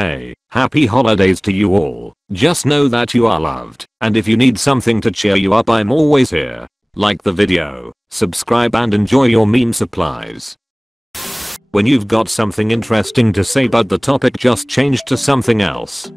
Hey, happy holidays to you all. Just know that you are loved, and if you need something to cheer you up I'm always here. Like the video, subscribe and enjoy your meme supplies. When you've got something interesting to say but the topic just changed to something else.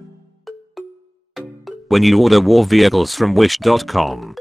When you order war vehicles from wish.com.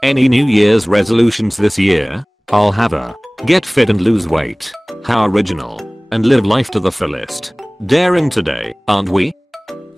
Any New Year's resolutions this year? I'll have a get fit and lose weight. How original. And live life to the fullest. Daring today, aren't we?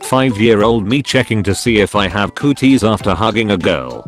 5 year old me checking to see if I have cooties after hugging a girl.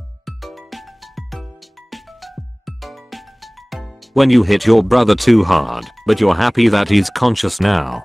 When you hit your brother too hard, but you're happy that he's conscious now.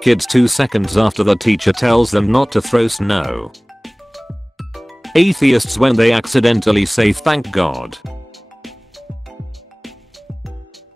Kids 2 seconds after the teacher tells them not to throw snow. Atheists when they accidentally say thank god.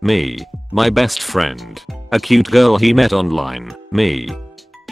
Me. My best friend. A cute girl he met online. Me.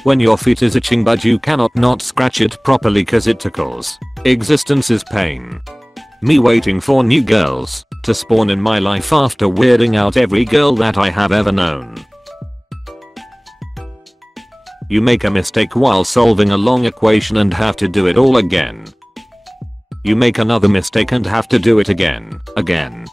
When your feet is itching but you cannot not scratch it properly cause it tickles. Existence is pain. Me waiting for new girls to spawn in my life after weirding out every girl that I have ever known. You make a mistake while solving a long equation and have to do it all again. You make another mistake and have to do it again, again.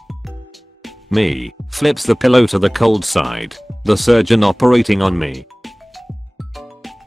Me, flips the pillow to the cold side. The surgeon operating on me.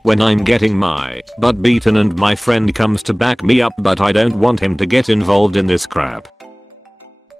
When I'm getting my butt beaten and my friend comes to back me up but I don't want him to get involved in this crap.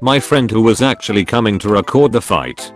My friend who was actually coming to record the fight.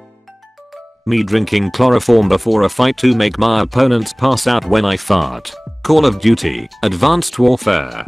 Me drinking chloroform before a fight to make my opponents pass out when I fart. Call of Duty, Advanced Warfare.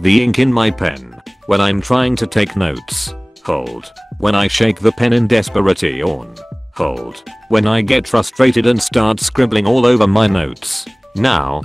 The ink in my pen. When I'm trying to take notes. Hold. When I shake the pen in desperation. Hold. When I get frustrated and start scribbling all over my notes. Now.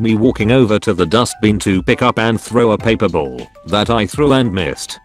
Me walking over to the dustbin to pick up and throw a paper ball that I threw and missed.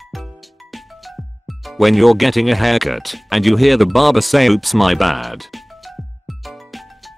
When you're getting a haircut and you hear the barber say oops my bad.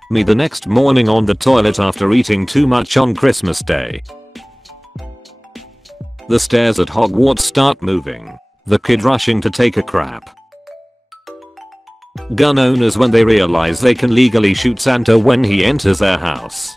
Me the next morning on the toilet after eating too much on Christmas day. The stairs at Hogwarts start moving. The kid rushing to take a crap. Gun owners when they realize they can legally shoot Santa when he enters their house.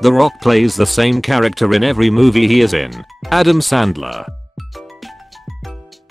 The Rock plays the same character in every movie he is in. Adam Sandler.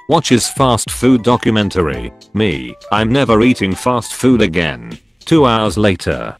Watches fast food documentary. Me, I'm never eating fast food again. 2 hours later.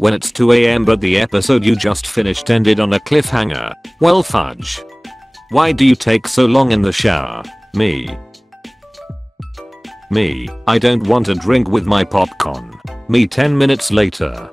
When it's 2am but the episode you just finished ended on a cliffhanger. Well fudge. Why do you take so long in the shower? Me. Me, I don't want a drink with my popcorn. Me 10 minutes later.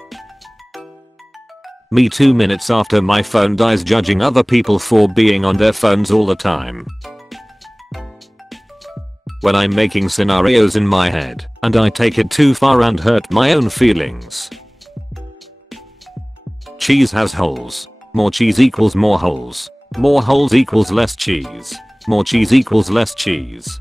Me 2 minutes after my phone dies judging other people for being on their phones all the time. When I'm making scenarios in my head and I take it too far and hurt my own feelings. Cheese has holes. More cheese equals more holes. More holes equals less cheese. More cheese equals less cheese.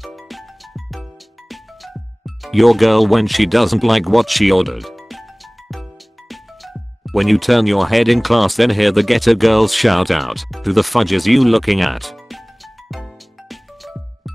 Your girl when she doesn't like what she ordered. When you turn your head in class then hear the ghetto girls shout out, who the fudge is you looking at?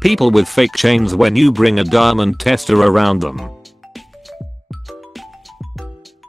People with fake chains when you bring a diamond tester around them.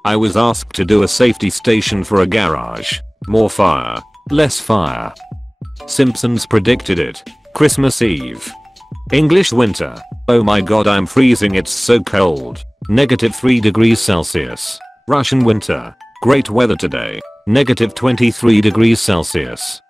I was asked to do a safety station for a garage. More fire. Less fire. Simpsons predicted it. Christmas Eve. English winter. Oh my god I'm freezing it's so cold. Negative 3 degrees Celsius. Russian winter. Great weather today. Negative 23 degrees Celsius.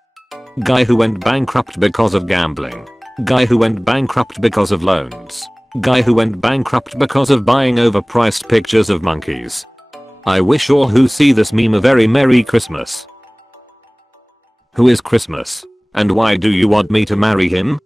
Guy who went bankrupt because of gambling. Guy who went bankrupt because of loans. Guy who went bankrupt because of buying overpriced pictures of monkeys. I wish all who see this meme a very merry Christmas. Who is Christmas? And why do you want me to marry him?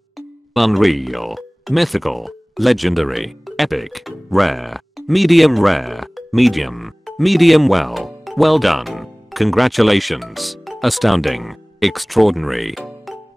Unreal. Mythical. Legendary. Epic. Rare. Medium rare. Medium. Medium well. Well done. Congratulations. Astounding. Extraordinary.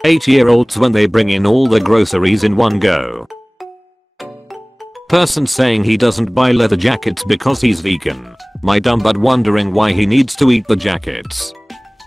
8 year olds when they bring in all the groceries in one go. Person saying he doesn't buy leather jackets because he's vegan. My dumb but wondering why he needs to eat the jackets.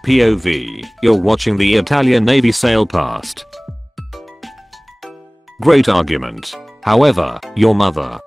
POV, you're watching the Italian Navy sail past. Great argument. However, your mother.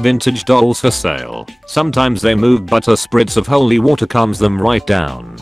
Vintage dolls for sale. Sometimes they move but a spritz of holy water calms them right down.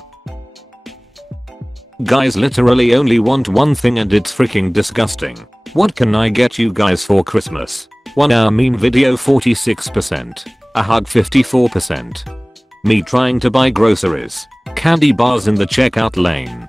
Guys literally only want one thing and it's freaking disgusting. What can I get you guys for Christmas? 1 hour meme video 46%. A hug 54%. Me trying to buy groceries. Candy bars in the checkout lane.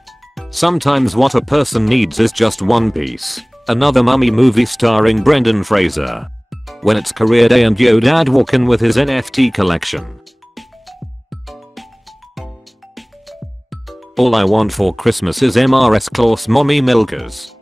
Sometimes what a person needs is just one piece. Another mummy movie starring Brendan Fraser when it's career day and yo dad walking with his NFT collection. All I want for Christmas is MRS Claus mommy milkers.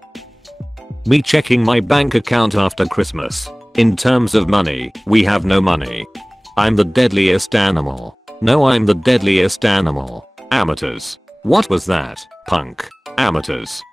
Me checking my bank account after Christmas. In terms of money, we have no money. I'm the deadliest animal. No I'm the deadliest animal. Amateurs. What was that? Punk. Amateurs.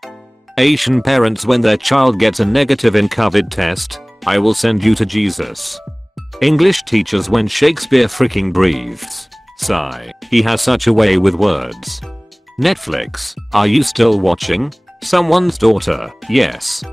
Asian parents when their child gets a negative in COVID test, I will send you to Jesus. English teachers when Shakespeare freaking breathes. Sigh, he has such a way with words. Netflix, are you still watching? Someone's daughter, yes.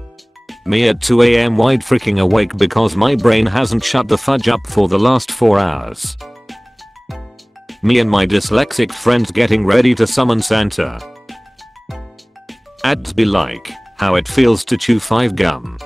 Me at 2am wide freaking awake because my brain hasn't shut the fudge up for the last 4 hours. Me and my dyslexic friends getting ready to summon Santa. Ads be like, how it feels to chew 5 gum.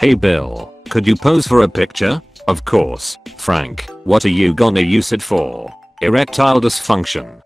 Hey Bill, could you pose for a picture? Of course, Frank, what are you gonna use it for? Erectile dysfunction.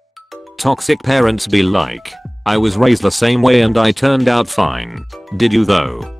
Toxic parents be like, I was raised the same way and I turned out fine. Did you though?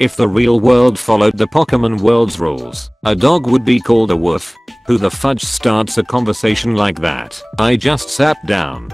If the real world followed the Pokemon world's rules, a dog would be called a wolf. Who the fudge starts a conversation like that? I just sat down.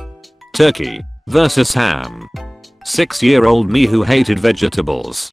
Turkey versus ham. 6 year old me who hated vegetables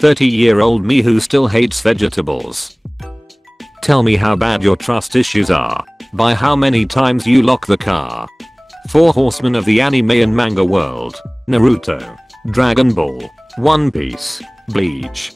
30 year old me who still hates vegetables. Tell me how bad your trust issues are. By how many times you lock the car. Four horsemen of the anime and manga world. Naruto. Dragon Ball. One Piece. Bleach.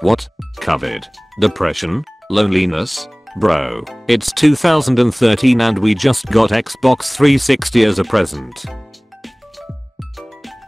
What? COVID. Depression? Loneliness? Bro, it's 2013 and we just got Xbox 360 as a present.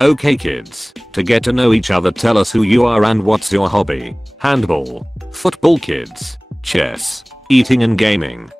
Okay kids, to get to know each other tell us who you are and what's your hobby. Handball. Football kids. Chess. Eating and gaming.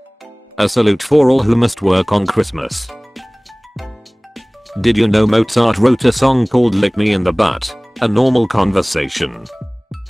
A salute for all who must work on Christmas. Did you know Mozart wrote a song called Lick Me in the Butt? A normal conversation.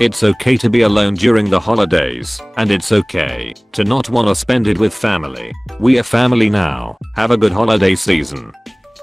It's okay to be alone during the holidays, and it's okay to not wanna spend it with family. We are family now, have a good holiday season.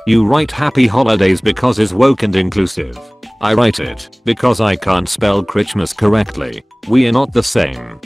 You write happy holidays because it's woke and inclusive. I write it because I can't spell Christmas correctly. We are not the same.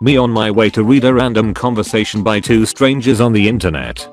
Me on my way to read a random conversation by two strangers on the internet.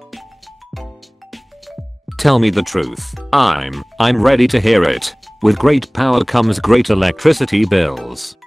Tell me the truth. I'm, I'm ready to hear it. With great power comes great electricity bills.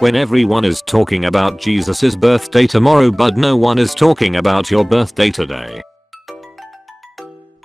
When everyone is talking about Jesus' birthday tomorrow but no one is talking about your birthday today.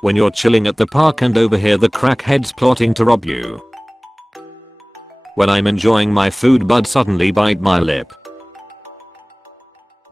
When you're chilling at the park and overhear the crackheads plotting to rob you. When I'm enjoying my food but suddenly bite my lip.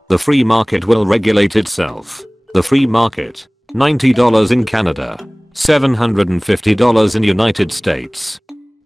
The free market will regulate itself. The free market. $90 in Canada. $750 in United States.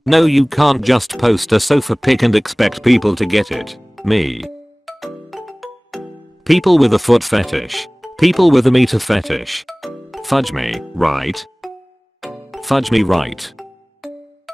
No you can't just post a sofa pic and expect people to get it. Me. People with a foot fetish. People with a meter fetish. Fudge me, right? Fudge me right.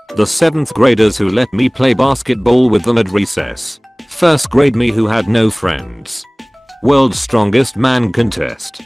The 7th graders who let me play basketball with them at recess. First grade me who had no friends. World's strongest man contest.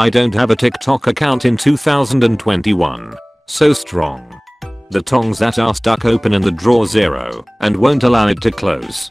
I don't have a TikTok account in 2021. So strong. The tongs that are stuck open in the drawer zero and won't allow it to close.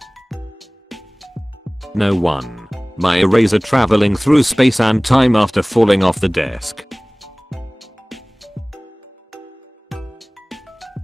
No one. My eraser traveling through space and time after falling off the desk.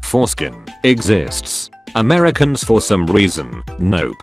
Foreskin exists. Americans for some reason, nope.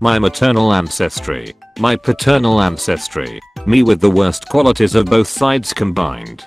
My maternal ancestry, my paternal ancestry, me with the worst qualities of both sides combined.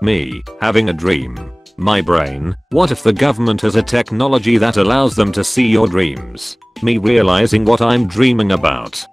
Me, having a dream. My brain, what if the government has a technology that allows them to see your dreams? Me realizing what I'm dreaming about.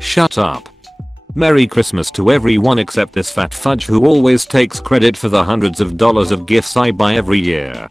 Shut up. Merry Christmas to everyone except this fat fudge who always takes credit for the hundreds of dollars of gifts I buy every year.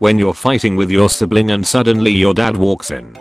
When you're fighting with your sibling and suddenly your dad walks in.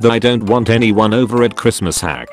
The I don't want anyone over at Christmas hack.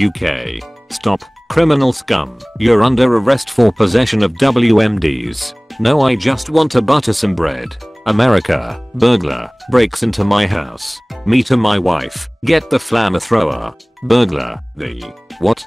UK. Stop. Criminal scum. You're under arrest for possession of WMDs. No I just want to butter some bread. America. Burglar. Breaks into my house. Me to my wife. Get the flamethrower. Burglar. The. What?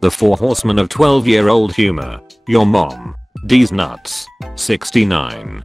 The four horsemen of 12 year old humor. Your mom. D's nuts. 69.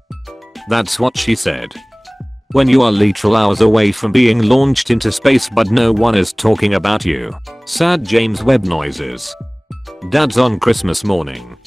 That's what she said. When you are literal hours away from being launched into space but no one is talking about you. Sad James Webb noises. Dad's on Christmas morning.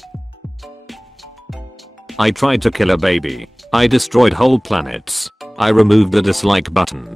I tried to kill a baby. I destroyed whole planets. I removed the dislike button.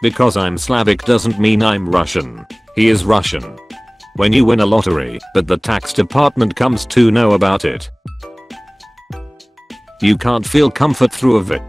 Because I'm Slavic doesn't mean I'm Russian. He is Russian. When you win a lottery, but the tax department comes to know about it, you can't feel comfort through of it.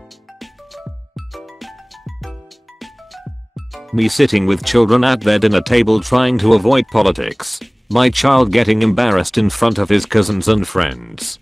Me sitting with children at their dinner table trying to avoid politics. My child getting embarrassed in front of his cousins and friends.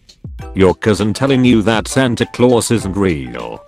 Your cousin telling you that Santa Claus isn't real.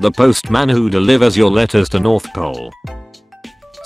The postman who delivers your letters to North Pole.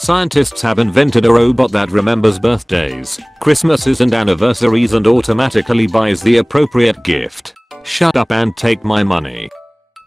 Scientists have invented a robot that remembers birthdays, Christmases and anniversaries and automatically buys the appropriate gift. Shut up and take my money.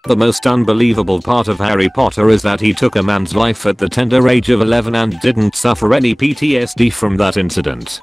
The most unbelievable part of Harry Potter is that he took a man's life at the tender age of 11 and didn't suffer any PTSD from that incident.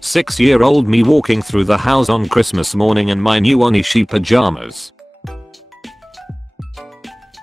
6 year old me walking through the house on Christmas morning in my new Onishi pajamas.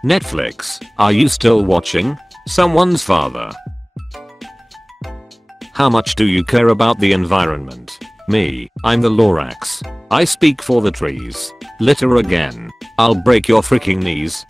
Netflix, are you still watching? Someone's father. How much do you care about the environment? Me, I'm the Lorax. I speak for the trees. Litter again. I'll break your freaking knees.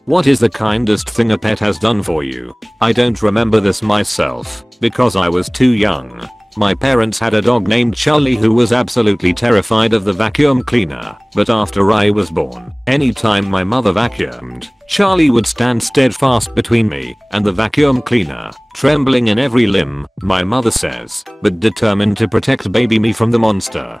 What is the kindest thing a pet has done for you? I don't remember this myself, because I was too young. My parents had a dog named Charlie who was absolutely terrified of the vacuum cleaner, but after I was born, anytime my mother vacuumed, Charlie would stand steadfast between me and the vacuum cleaner, trembling in every limb, my mother says, but determined to protect baby me from the monster.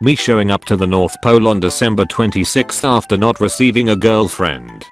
Me showing up to the North Pole on December 26th after not receiving a girlfriend.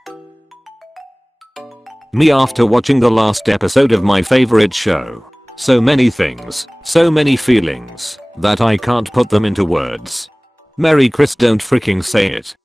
Me after watching the last episode of my favorite show. So many things, so many feelings, that I can't put them into words. Merry Chris don't freaking say it.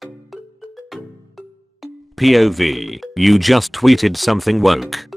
POV, you just tweeted something woke.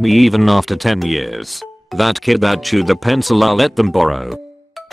Me even after 10 years. That kid that chewed the pencil I'll let them borrow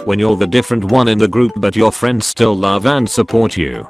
when you're the different one in the group but your friends still love and support you.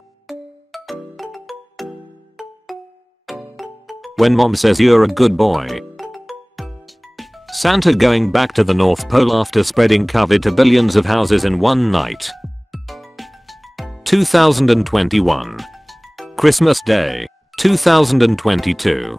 When mom says you're a good boy. Santa going back to the North Pole after spreading COVID to billions of houses in one night. 2021. Christmas Day. 2022.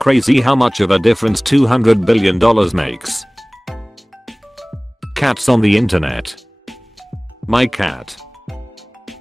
Crazy how much of a difference $200 billion makes cats on the internet. My cat.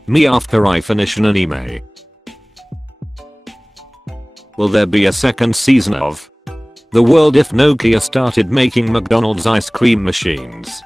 Me after I finish an anime. Will there be a second season of The World if Nokia started making McDonald's ice cream machines?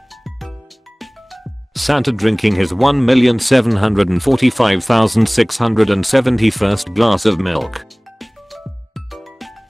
Santa drinking his 1,745,671st glass of milk.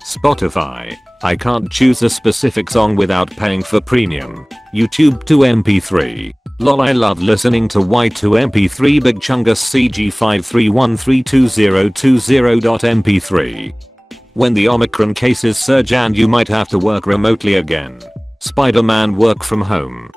Spotify. I can't choose a specific song without paying for premium. YouTube to MP3. Lol I love listening to Y2MP3 Big Chungus CG53132020.mp3. When the Omicron cases surge and you might have to work remotely again. Spider-Man work from home.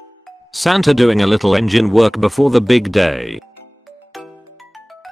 Santa doing a little engine work before the big day.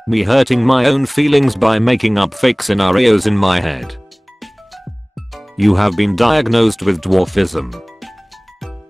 Me hurting my own feelings by making up fake scenarios in my head. You have been diagnosed with dwarfism.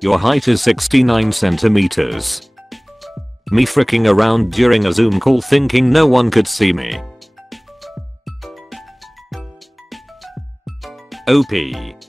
Your height is 69 centimeters. Me fricking around during a zoom call thinking no one could see me. OP,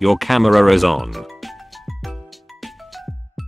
your camera is on.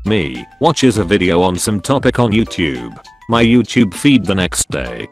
Me, watches a video on some topic on YouTube. My YouTube feed the next day.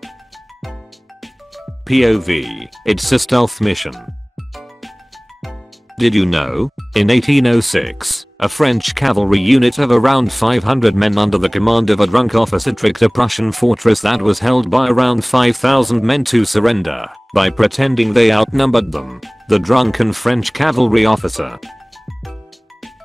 POV, it's a stealth mission. Did you know? In 1806, a French cavalry unit of around 500 men under the command of a drunk officer tricked a Prussian fortress that was held by around 5,000 men to surrender by pretending they outnumbered them. The drunken French cavalry officer.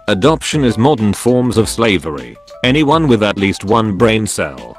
Adoption is modern forms of slavery. Anyone with at least one brain cell.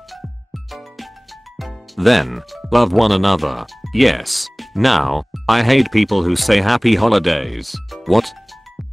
Then, love one another. Yes. Now, I hate people who say happy holidays. What?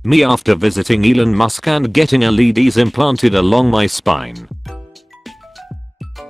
Me after visiting Elon Musk and getting LEDs implanted along my spine.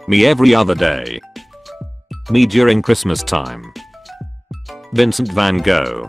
Me every other day. Me during Christmas time. Vincent van Gogh.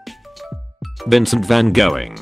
Vincent van Going.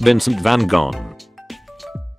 Vincent van Gogh.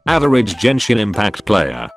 Average Genshin Impact player.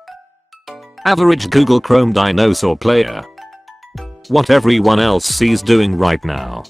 Average Google Chrome dinosaur player. What everyone else sees doing right now.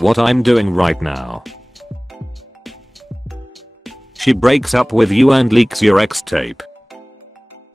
What I'm doing right now. She breaks up with you and leaks your ex tape.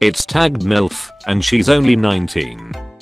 It's tagged MILF and she's only 19.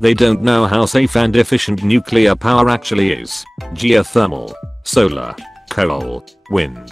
They don't know how safe and efficient nuclear power actually is. Geothermal, solar, coal, wind.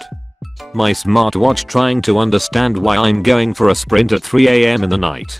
My smartwatch trying to understand why I'm going for a sprint at 3am in the night.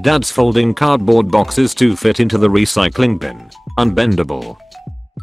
Dad's folding cardboard boxes to fit into the recycling bin. Unbendable.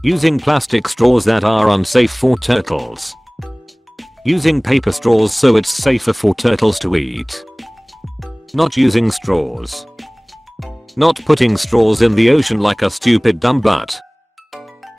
Using plastic straws that are unsafe for turtles. Using paper straws so it's safer for turtles to eat. Not using straws. Not putting straws in the ocean like a stupid dumb butt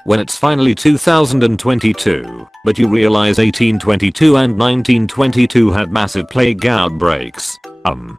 when it's finally 2022, but you realize 1822 and 1922 had massive plague outbreaks. Um.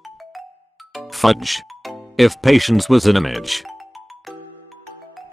Fudge. If patience was an image.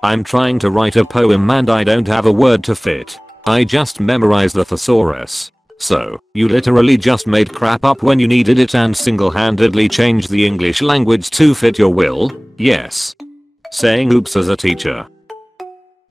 I'm trying to write a poem and I don't have a word to fit. I just memorize the thesaurus. So, you literally just made crap up when you needed it and single-handedly changed the English language to fit your will? Yes. Saying oops as a teacher.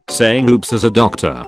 Saying oops as a doctor.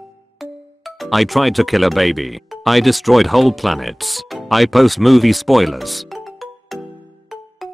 I tried to kill a baby. I destroyed whole planets. I post movie spoilers.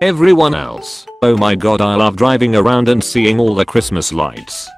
Everyone else. Oh my god I love driving around and seeing all the Christmas lights.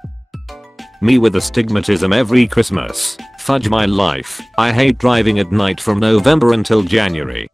Me with astigmatism every Christmas. Fudge my life. I hate driving at night from November until January.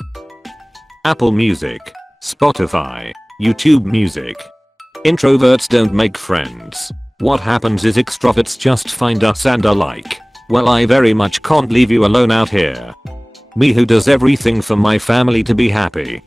Apple Music. Spotify. YouTube Music. Introverts don't make friends. What happens is extroverts just find us and are like, well I very much can't leave you alone out here. Me who does everything for my family to be happy.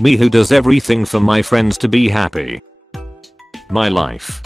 Me who does everything for my friends to be happy. My life.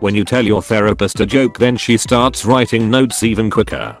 When you tell your therapist a joke then she starts writing notes even quicker.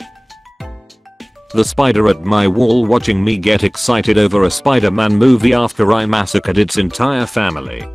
The spider at my wall watching me get excited over a Spider-Man movie after I massacred its entire family.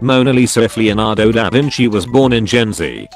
Mona Lisa if Leonardo da Vinci was born in Gen Z.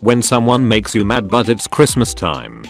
When someone makes you mad but it's Christmas time.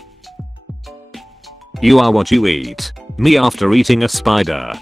You are what you eat. Me after eating a spider.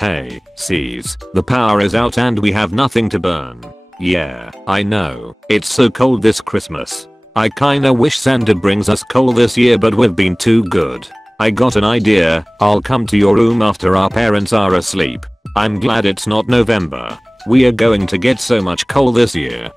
Hey, sees, the power is out and we have nothing to burn. Yeah, I know, it's so cold this Christmas. I kinda wish Santa brings us coal this year but we've been too good. I got an idea, I'll come to your room after our parents are asleep. I'm glad it's not November. We are going to get so much coal this year.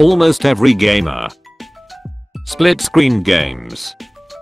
Almost every gamer. Split screen games.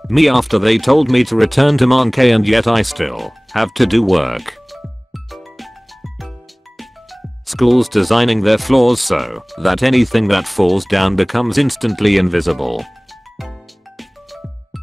Me after they told me to return to Monkey and yet I still have to do work. Schools designing their floors so that anything that falls down becomes instantly invisible.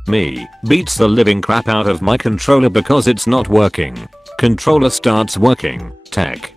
Me beats the living crap out of my controller because it's not working. Controller starts working. Tech.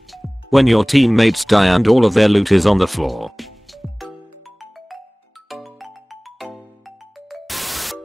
When your teammates die and all of their loot is on the floor.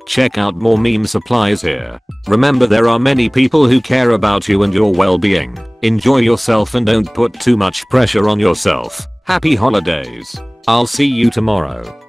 Check out more meme supplies here. Remember there are many people who care about you and your well-being. Enjoy yourself and don't put too much pressure on yourself. Happy holidays. I'll see you tomorrow.